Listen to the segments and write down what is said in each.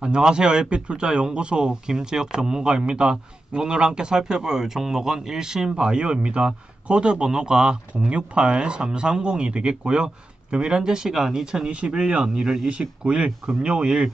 안녕하세요. 에피투자연구소 김재혁 전문가입니다. 오늘 함께 살펴볼 종목은 일신바이오입니다. 코드 번호가 068330이 되겠고요. 금일 현재 시간 2021년 1월 29일 금요일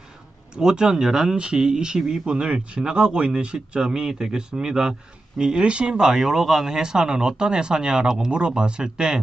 오전 11시 22분을 지나가고 있는 시점이 되겠습니다. 이 일신바이오라고 하는 회사는 어떤 회사냐라고 물어봤을 때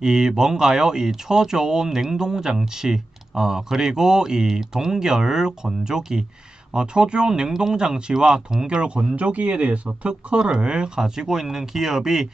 이 뭔가요? 이 초저온 냉동장치 어, 그리고 이 동결 건조기 어, 초저온 냉동장치와 동결 건조기에 대해서 특허를 가지고 있는 기업이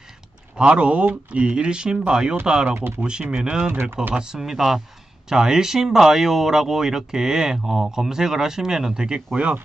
바로 이 일신바이오다라고 보시면 될 것 같습니다. 자, 일신바이오라고 이렇게 어, 검색을 하시면 되겠고요.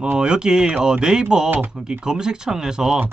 어, 여기 어, 네이버 여기 검색창에서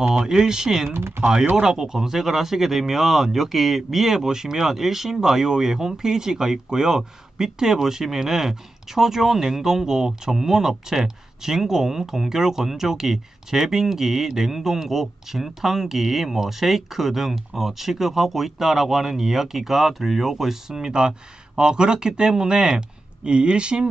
어, 일신 바이오라고 검색을 하시게 되면 여기 위에 보시면 일신 바이오의 홈페이지가 있고요. 밑에 보시면은 초저온 냉동고 전문 업체 진공 동결 건조기 제빙기 냉동고 진탕기 뭐 쉐이크 등 어, 취급하고 있다라고 하는 이야기가 들려오고 있습니다. 어, 그렇기 때문에 이 일신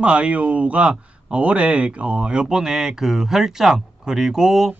바이오가 어, 올해 어, 이번에 그 혈장 그리고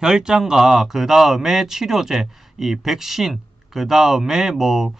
혈장과 그 다음에 치료제, 이 백신, 그 다음에 뭐,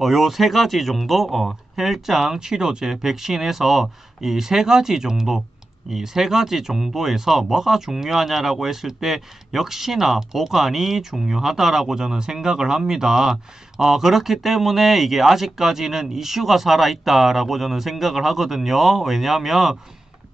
어, 요 세 가지 정도, 어, 혈장, 치료제, 백신에서 이 세 가지 정도, 이 세 가지 정도에서 뭐가 중요하냐라고 했을 때 역시나 보관이 중요하다라고 저는 생각을 합니다. 어, 그렇기 때문에 이게 아직까지는 이슈가 살아있다라고 저는 생각을 하거든요. 왜냐하면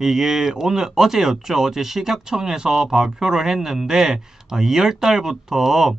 이게 오늘 어제였죠. 어제 식약청에서 발표를 했는데 2월 어, 달부터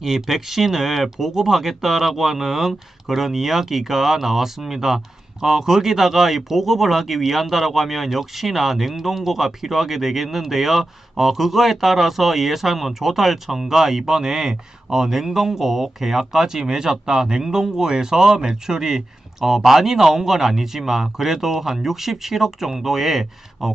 이 백신을 보급하겠다라고 하는 그런 이야기가 나왔습니다. 어, 거기다가 이 보급을 하기 위한다라고 하면 역시나 냉동고가 필요하게 되겠는데요. 어, 그거에 따라서 이 예산은 조달청과 이번에 어, 냉동고 계약까지 맺었다. 냉동고에서 매출이 어, 많이 나온 건 아니지만 그래도 한 67억 정도의 어,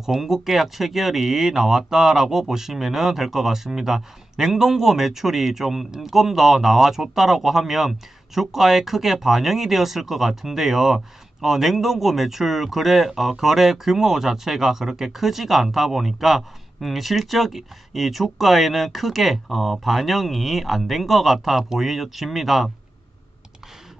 공급 계약 체결이 나왔다라고 보시면 될 것 같습니다. 냉동고 매출이 조금 더 나와줬다라고 하면 주가에 크게 반영이 되었을 것 같은데요. 어, 냉동고 매출 거래, 어, 거래 규모 자체가 그렇게 크지가 않다 보니까 음, 실적 이 주가에는 크게 어, 반영이 안 된 것 같아 보여집니다.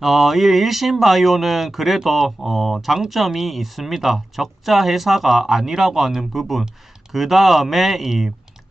어, 이 일신바이오는 그래도 어, 장점이 있습니다. 적자 회사가 아니라고 하는 부분 그 다음에 이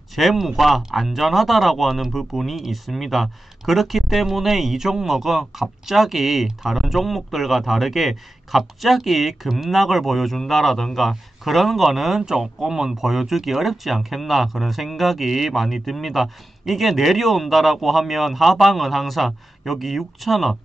재무가 안전하다라고 하는 부분이 있습니다. 그렇기 때문에 이 종목은 갑자기 다른 종목들과 다르게 갑자기 급락을 보여준다라든가 그런 거는 조금은 보여주기 어렵지 않겠나 그런 생각이 많이 듭니다. 이게 내려온다라고 하면 하방은 항상 여기 6천원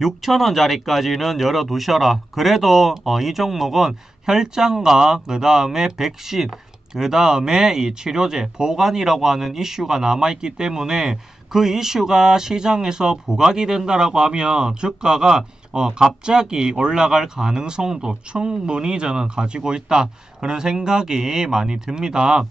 6천원짜리까지는 열어두셔라. 그래도 어, 이 종목은 혈장과 그 다음에 백신 그 다음에 이 치료제 보관이라고 하는 이슈가 남아있기 때문에 그 이슈가 시장에서 부각이 된다라고 하면 주가가 어, 갑자기 올라갈 가능성도 충분히 저는 가지고 있다 그런 생각이 많이 듭니다.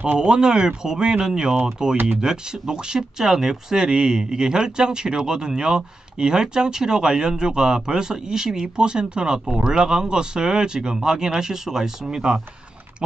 어, 오늘 보면은요, 또 이 녹십자 넵셀이 이게 혈장 치료거든요. 이 혈장 치료 관련주가 벌써 22%나 또 올라간 것을 지금 확인하실 수가 있습니다.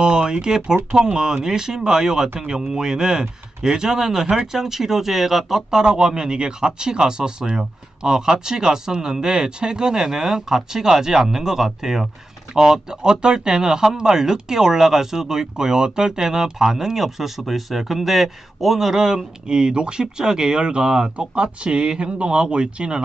어, 이게 보통은 일신바이오 같은 경우에는 예전에는 혈장 치료제가 떴다라고 하면 이게 같이 갔었어요. 어, 같이 갔었는데 최근에는 같이 가지 않는 것 같아요. 어, 어떨 때는 한 발 늦게 올라갈 수도 있고요. 어떨 때는 반응이 없을 수도 있어요. 근데 오늘은 이 녹십자 계열과 똑같이 행동하고 있지는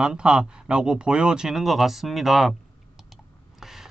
않다라고 보여지는 것 같습니다.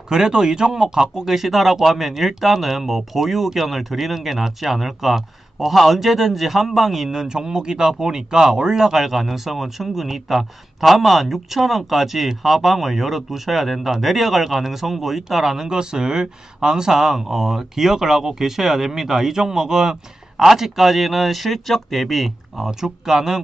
그래도 이 종목 갖고 계시다라고 하면 일단은 뭐 보유 의견을 드리는 게 낫지 않을까 어, 언제든지 한 방이 있는 종목이다 보니까 올라갈 가능성은 충분히 있다. 다만 6천원까지 하방을 열어두셔야 된다. 내려갈 가능성도 있다라는 것을 항상 어, 기억을 하고 계셔야 됩니다. 이 종목은 아직까지는 실적 대비 어, 주가는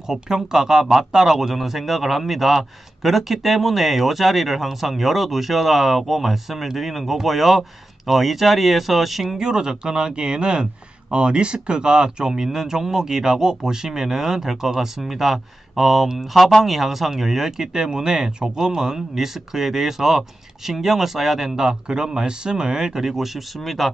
고평가가 맞다라고 저는 생각을 합니다. 그렇기 때문에 이 자리를 항상 열어두셔라고 말씀을 드리는 거고요. 어, 이 자리에서 신규로 접근하기에는 어, 리스크가 좀 있는 종목이라고 보시면 될 것 같습니다. 어, 하방이 항상 열려있기 때문에 조금은 리스크에 대해서 신경을 써야 된다. 그런 말씀을 드리고 싶습니다.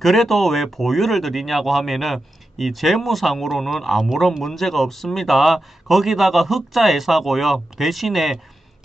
그래도 왜 보유를 드리냐고 하면은 이 재무상으로는 아무런 문제가 없습니다. 거기다가 흑자 회사고요. 대신에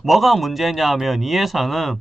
뭐가 문제냐 하면 이 회사는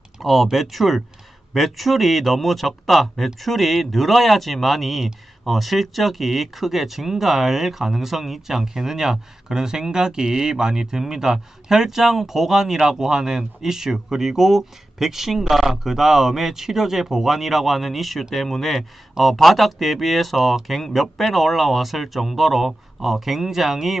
어, 매출 매출이 너무 적다. 매출이 늘어야지만이 어, 실적이 크게 증가할 가능성이 있지 않겠느냐 그런 생각이 많이 듭니다. 혈장 보관이라고 하는 이슈 그리고 백신과 그 다음에 치료제 보관이라고 하는 이슈 때문에 어, 바닥 대비해서 몇 배나 올라왔을 정도로 어, 굉장히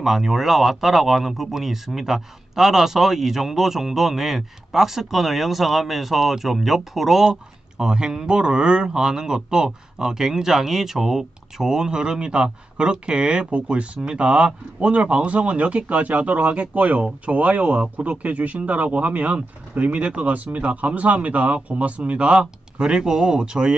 많이 올라왔다라고 하는 부분이 있습니다. 따라서 이 정도 정도는 박스권을 형성하면서 좀 옆으로 어, 행보를 하는 것도 어, 굉장히 조, 좋은 흐름이다. 그렇게 보고 있습니다. 오늘 방송은 여기까지 하도록 하겠고요. 좋아요와 구독해 주신다라고 하면 의미 될 것 같습니다. 감사합니다. 고맙습니다. 그리고 저희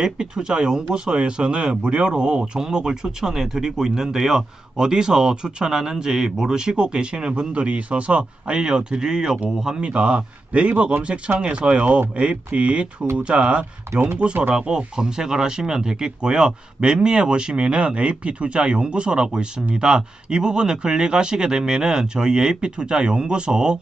에피투자 연구소에서는 무료로 종목을 추천해 드리고 있는데요. 어디서 추천하는지 모르시고 계시는 분들이 있어서 알려드리려고 합니다. 네이버 검색창에서요. AP투자 연구소라고 검색을 하시면 되겠고요. 맨 위에 보시면은 AP투자 연구소라고 있습니다. 이 부분을 클릭하시게 되면은 저희 AP투자 연구소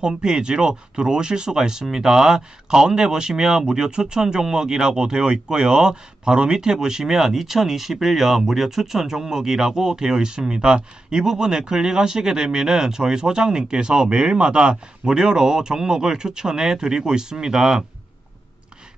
홈페이지로 들어오실 수가 있습니다. 가운데 보시면 무료 추천 종목이라고 되어 있고요. 바로 밑에 보시면 2021년 무료 추천 종목이라고 되어 있습니다. 이 부분에 클릭하시게 되면은 저희 소장님께서 매일마다 무료로 종목을 추천해 드리고 있습니다.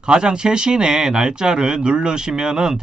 가장 최신의 날짜를 누르시면은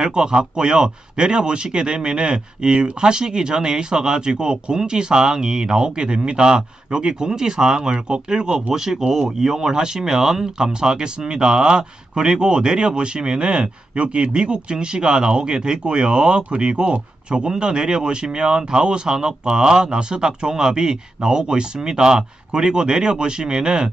될 것 같고요. 내려보시게 되면은 이 하시기 전에 있어가지고 공지사항이 나오게 됩니다. 여기 공지사항을 꼭 읽어보시고 이용을 하시면 감사하겠습니다. 그리고 내려보시면은 여기 미국 증시가 나오게 되고요. 그리고 조금 더 내려보시면 다우 산업과 나스닥 종합이 나오고 있습니다. 그리고 내려보시면은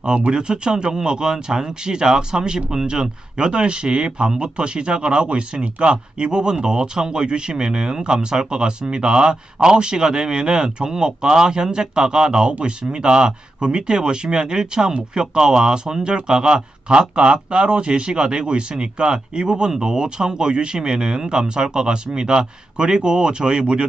어, 무료 추천 종목은 장 시작 30분 전 8시 반부터 시작을 하고 있으니까 이 부분도 참고해 주시면 감사할 것 같습니다. 9시가 되면은 종목과 현재가가 나오고 있습니다. 그 밑에 보시면 1차 목표가와 손절가가 각각 따로 제시가 되고 있으니까 이 부분도 참고해 주시면 감사할 것 같습니다. 그리고 그리고 저희 무료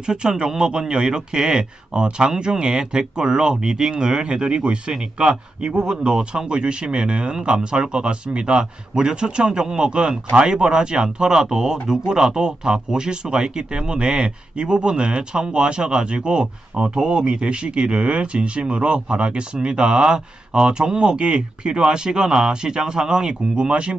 추천 종목은요 이렇게 어, 장중에 댓글로 리딩을 해드리고 있으니까 이 부분도 참고해 주시면 감사할 것 같습니다. 무료 추천 종목은 가입을 하지 않더라도 누구라도 다 보실 수가 있기 때문에 이 부분을 참고하셔가지고 어, 도움이 되시기를 진심으로 바라겠습니다. 어, 종목이 필요하시거나 시장 상황이 궁금하신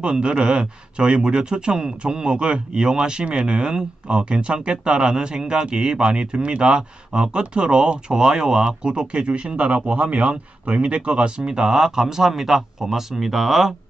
분들은 저희 무료 추천 종목을 이용하시면 어, 괜찮겠다라는 라는 생각이 많이 듭니다. 어, 끝으로 좋아요와 구독해 주신다라고 하면 도움이 될 것 같습니다. 감사합니다. 고맙습니다.